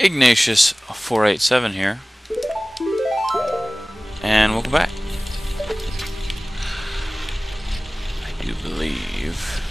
Ignatius 487 here. And welcome back. I do believe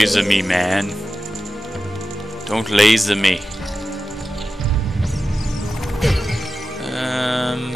laser me, man. Don't laser me. Um,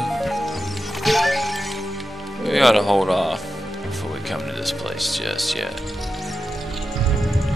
we gotta hold off before we come to this place just yet.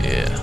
Yeah.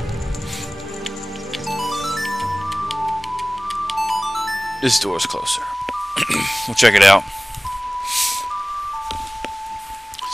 This door's closer. we'll check it out.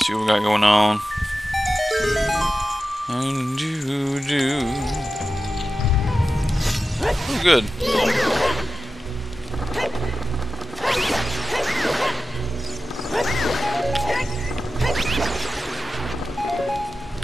See what we got going on. And do do. Oh, good.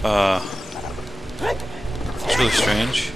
Uh, it's really strange.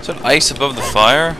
Is that ice above the fire?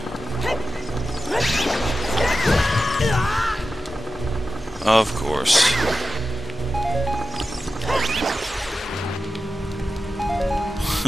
Of course.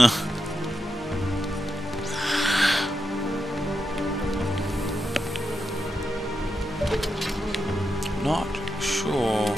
Not sure.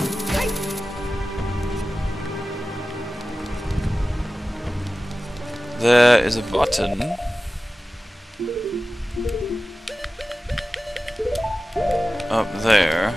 There is a button. Up there.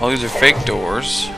All these are fake doors.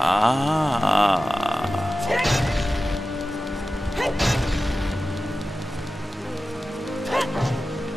Ah.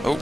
Oh.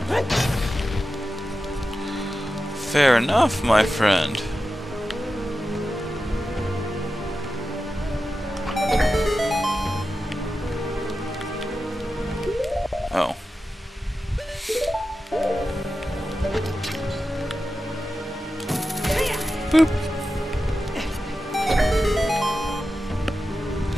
Fair enough, my friend.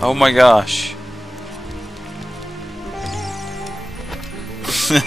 Oh my gosh.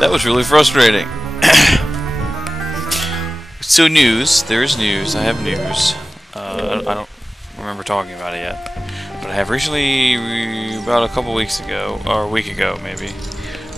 that was really frustrating. so news, there's news, I have news. Uh, I don't remember talking about it yet. But I have recently, about a couple weeks ago, or a week ago maybe,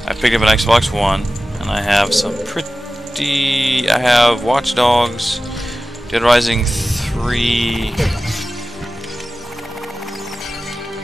I picked up an Xbox One, and I have some pretty, I have Watch Dogs, Dead Rising 3,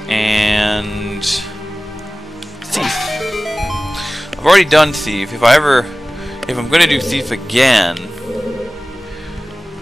and Thief. I've already done Thief. If I ever, if I'm going to do Thief again,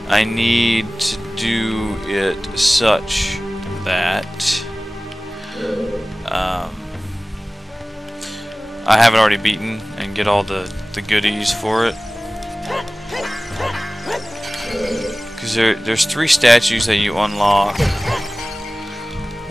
I need to do it such that um, I haven't already beaten and get all the, the goodies for it. Because there, there's three statues that you unlock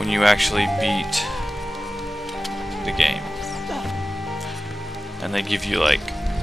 when you actually beat the game. And they give you like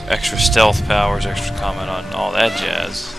extra stealth powers, extra comment on all that jazz.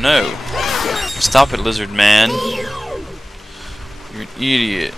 No. Stop it, lizard man. You're an idiot.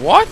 What?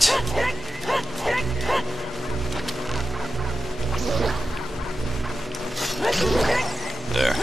There.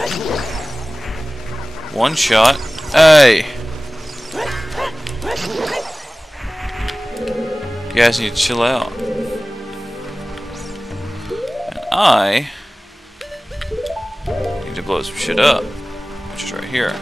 One shot. Hey! You guys need to chill out. And I need to blow some shit up, which is right here.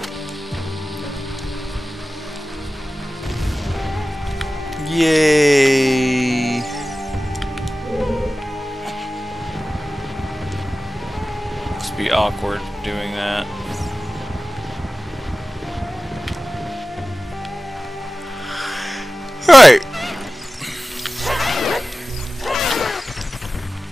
Yay! Must be awkward doing that. Right.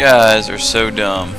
guys are so dumb.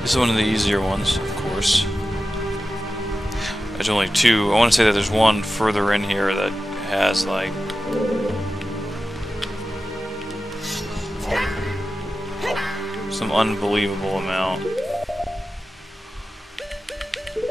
This is one of the easier ones, of course. There's only two. I want to say that there's one further in here that has, like... Some unbelievable amount.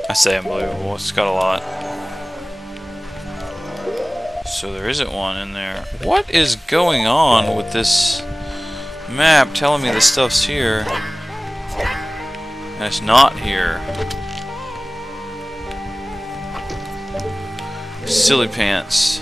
I say unbelievable, it's got a lot. So there isn't one in there. What is going on with this map telling me the stuff's here? And it's not here. Silly pants.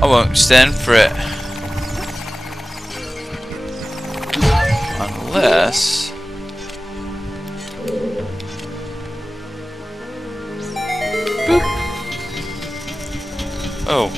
I won't stand for it. Unless... Oh.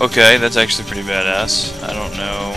Okay, that's actually pretty badass. I don't know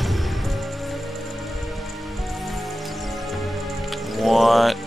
what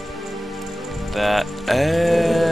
that. Oh.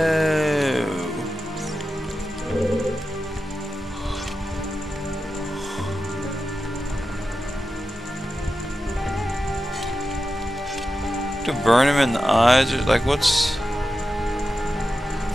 Burn him in the eyes, or like what's?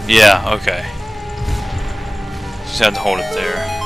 Yeah, okay. Just had to hold it there.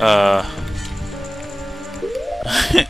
Uh. I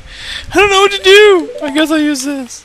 don't know what to do! I guess I'll use this.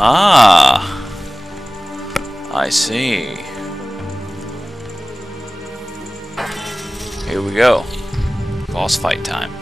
Ah. I see. Here we go. Boss fight time.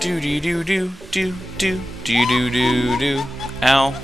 Do do do do do do do do do do. Ow.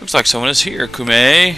Looks like someone is here, Koume.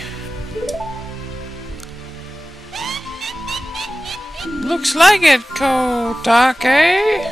Looks like it, Kotake.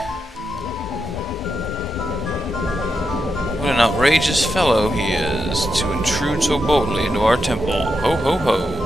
What an outrageous fellow he is to intrude so boldly into our temple. Ho ho ho.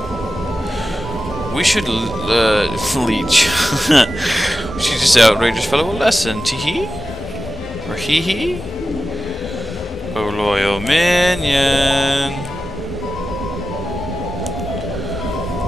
We should uh, leech. we should this outrageous fellow a lesson, tee hee? Or hee hee? O loyal minion.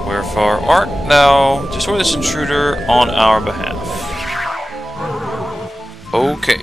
Wherefore art thou? Destroy this intruder on our behalf. Okay.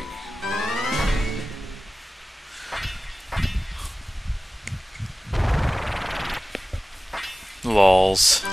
Lols.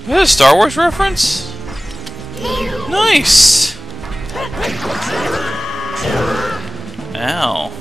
Is that a Star Wars reference? Nice! Ow.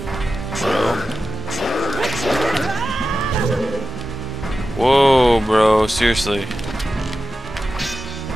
Seriously.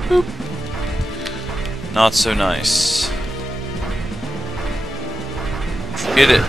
Boop. Not so nice. Get it.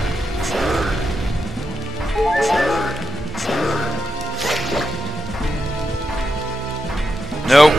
Nope.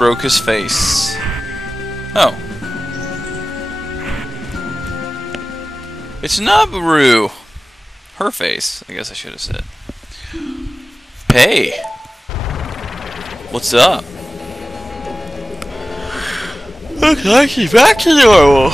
broke his face. Oh. It's Nabooru! Her face, I guess I should have said. Hey! What's up? Looks like she's back to normal.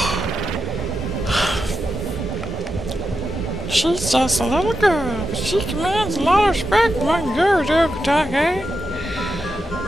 She's just a little girl, but she commands a lot of respect among girls, Okatake.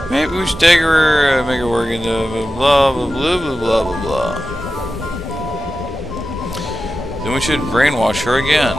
Maybe we should take her, uh, make her work into blah blah blah blah blah blah blah. Then we should brainwash her again.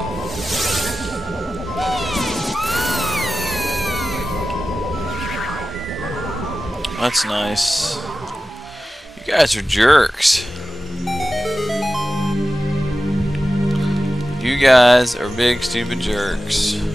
That's nice. You guys are jerks. You guys are big stupid jerks.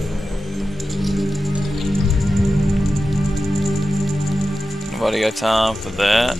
Nobody got time for that.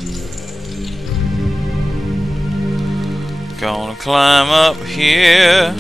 Gonna climb up here.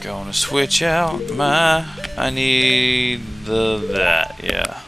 Gonna switch out my. I need the that, yeah.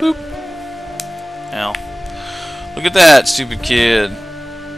Boop. Ow. Look at that, stupid kid.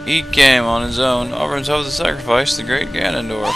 He came on his own, offered himself a sacrifice to the great Ganondorf.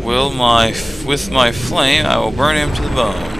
Will my with my flame, I will burn him to the bone.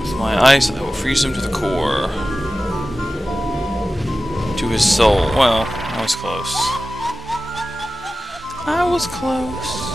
With my ice, I will freeze him to the core. To his soul. Well, that was close. I was close.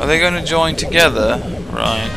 Are they going to join together? Right.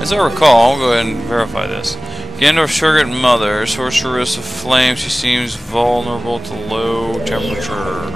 As I recall, I'll go ahead and verify this. Ganondorf's surrogate mother, sorceress of flame, she seems vulnerable to low temperature.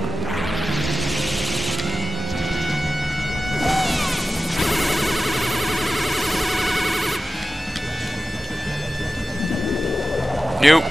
Nope.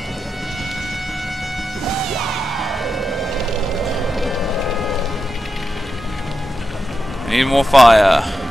Need more fire.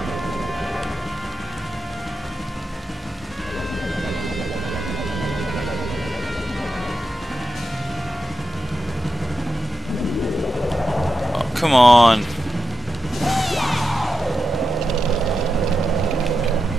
Come on.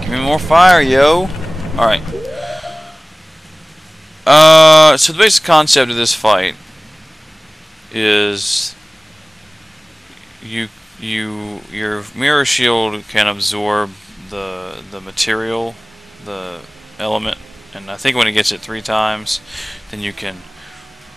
Give me more fire, yo. Alright. Uh, so the basic concept of this fight is you you your mirror shield can absorb the the material, the element, and I think when it gets it three times, then you can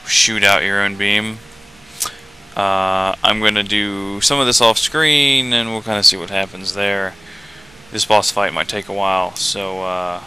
shoot out your own beam. Uh, I'm going to do some of this off screen and we'll kind of see what happens there. This boss fight might take a while, so uh,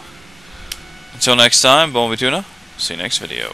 until next time, Bon Tuna. See you next video.